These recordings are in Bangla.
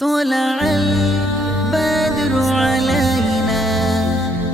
طلع البدر علينا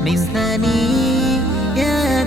من ثنيات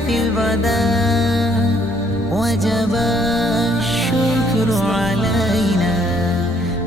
الوداع وجب الشكر علينا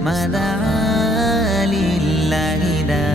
ما دعا لله دا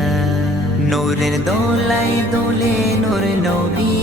নূরের দোলাই দোলে নূর নবী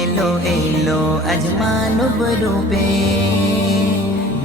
এলো এলো আজ মানব রূপে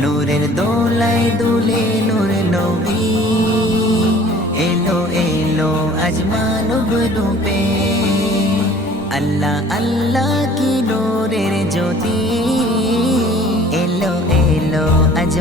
নূরের দোলাই দুলে নূর নবী। এলো এলো, আজ মানব রূপে। আল্লাহ আল্লাহ কি নূরের জ্যোতি। এলো এলো, আজ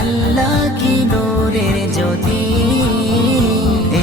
আল্লাহ কি নূরের জ্যোতি?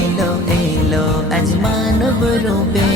এলো এলো, আজ মানব রূপে।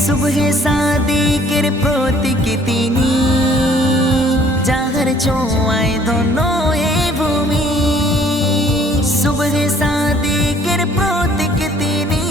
সুবহে সাদিকের প্রতীক তিনি, যাহার ছোঁয়ায় ধন্য এ ভূমি। সুবহে সাদিকের প্রতীক তিনি,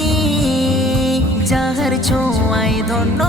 যাহার ছোঁয়ায় ধন্য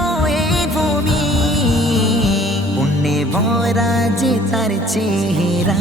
ভরা যে তার চেহারা।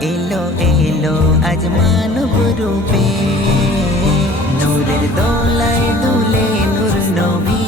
এলো এলো আজ মানব রূপে। নূরের দোলায় দুলে নূর নবী।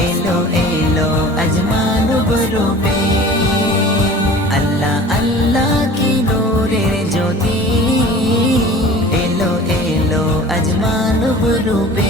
এলো এলো আজ মানব রূপে। আল্লাহ আল্লাহ কি নূরের জ্যোতি। এলো এলো আজ মানব রূপে।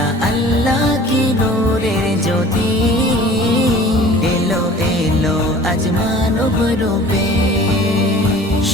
আল্লাহ আল্লাহ কি নূরের জ্যোতি? এলো এলো আজ মানব রূপে।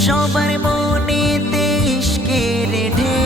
সবার মনে ইশকের রেঢে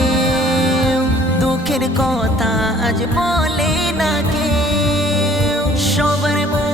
দুঃখের কথা আজ বলে না কেউ। সবার মনে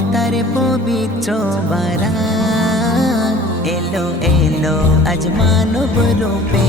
মানবতার পবিত্র বারাত এলো এলো, আজ মানব রূপে।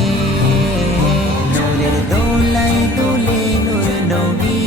নূরের দোলাই দুলে নূর নবী।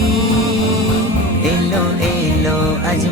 এলো এলো, আজ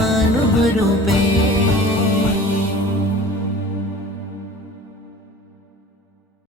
মানব রূপে